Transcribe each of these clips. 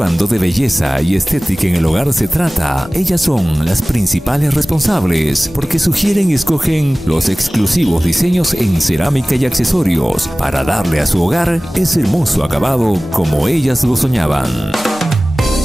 Cuando de belleza y estética en el hogar se trata, ellas son las principales responsables porque sugieren y escogen los exclusivos diseños en cerámica y accesorios para darle a su hogar ese hermoso acabado como ellas lo soñaban.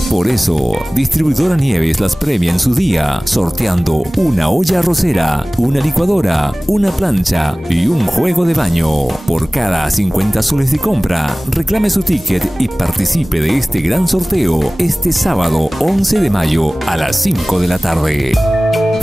Por eso, Distribuidora Nieves las premia en su día, sorteando una olla arrocera, una licuadora, una plancha y un juego de baño. Por cada 50 soles de compra, reclame su ticket y participe de este gran sorteo este sábado 11 de mayo a las 5 de la tarde.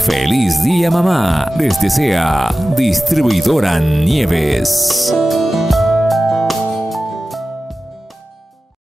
¡Feliz día mamá! Les desea Distribuidora Nieves.